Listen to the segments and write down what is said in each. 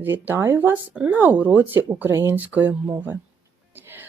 Вітаю вас на уроці української мови.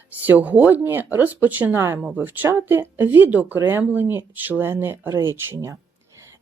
Сьогодні розпочинаємо вивчати відокремлені члени речення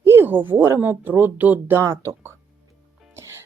і говоримо про додаток.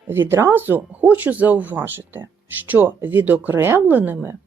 Відразу хочу зауважити, що відокремленими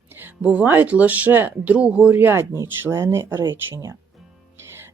бувають лише другорядні члени речення,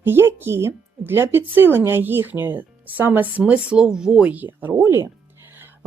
які для підсилення їхньої саме смислової ролі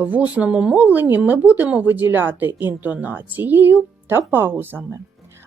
в усному мовленні ми будемо виділяти інтонацією та паузами,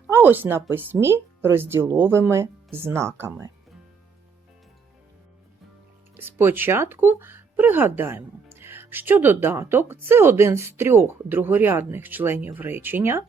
а ось на письмі розділовими знаками. Спочатку пригадаємо, що додаток це один з трьох другорядних членів речення,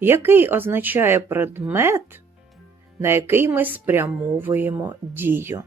який означає предмет, на який ми спрямовуємо дію.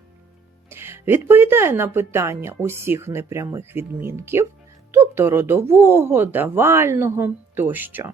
Відповідає на питання усіх непрямих відмінків, тобто родового, давального тощо.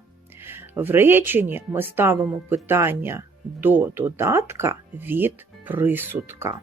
В реченні ми ставимо питання до додатка від присудка.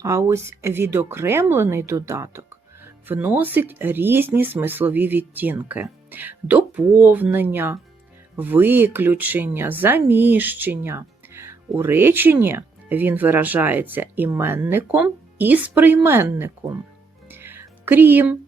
А ось відокремлений додаток вносить різні смислові відтінки, доповнення, виключення, заміщення. У реченні він виражається іменником і сприйменником. Крім,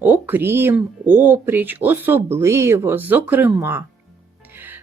окрім, опріч, особливо, зокрема.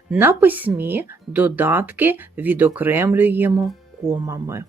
На письмі додатки відокремлюємо комами.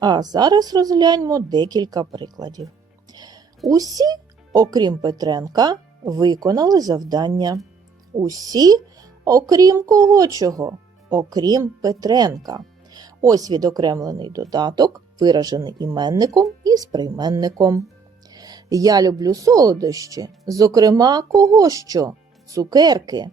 А зараз розгляньмо декілька прикладів. Усі, окрім Петренка, виконали завдання. Усі, окрім кого чого? Окрім Петренка. Ось відокремлений додаток, виражений іменником і сприйменником. Я люблю солодощі, зокрема, кого що? Цукерки.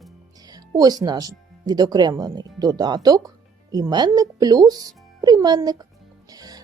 Ось наш відокремлений додаток, іменник плюс прийменник.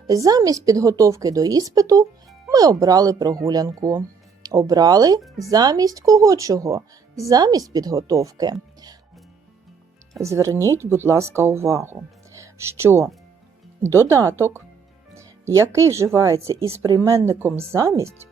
Замість підготовки до іспиту ми обрали прогулянку. Обрали замість кого чого? Замість підготовки. Зверніть, будь ласка, увагу, що додаток, який вживається із прийменником замість,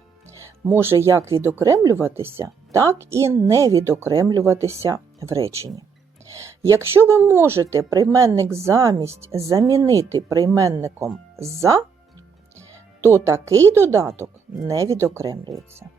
може як відокремлюватися, так і не відокремлюватися в реченні. Якщо ви можете прийменник замість замінити прийменником за, то такий додаток не відокремлюється.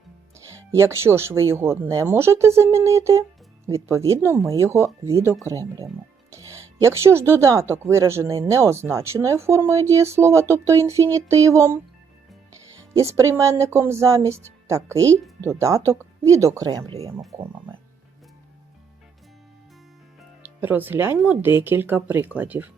Якщо ж ви його не можете замінити, відповідно, ми його відокремлюємо. Якщо ж додаток виражений неозначеною формою дієслова, тобто інфінітивом, із прийменником замість, такий додаток відокремлюємо комами. Розгляньмо декілька прикладів.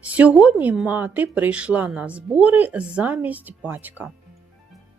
Сьогодні мати прийшла на збори замість батька.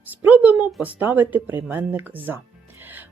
Спробуємо поставити прийменник за.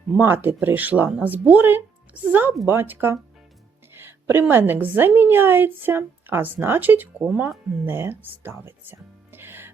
Мати прийшла на збори за батька. Прийменник заміняється, а значить, кома не ставиться.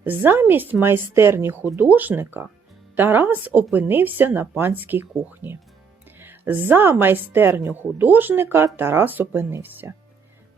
Замість майстерні художника Тарас опинився на панській кухні. За майстерню художника Тарас опинився.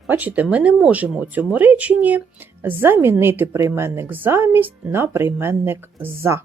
Бачите, ми не можемо у цьому реченні замінити прийменник замість на прийменник за.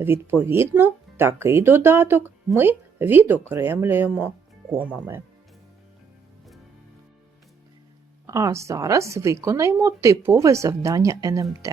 Відповідно, такий додаток ми відокремлюємо комами. А зараз виконаємо типове завдання НМТ.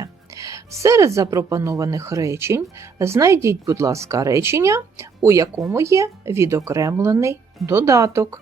Серед запропонованих речень знайдіть, будь ласка, речення, у якому є відокремлений додаток.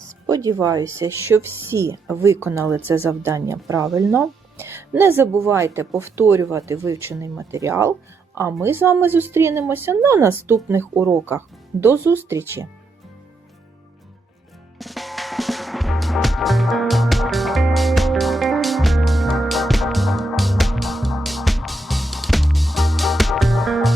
Сподіваюся, що всі виконали це завдання правильно. Не забувайте повторювати вивчений матеріал, а ми з вами зустрінемося на наступних уроках. До зустрічі!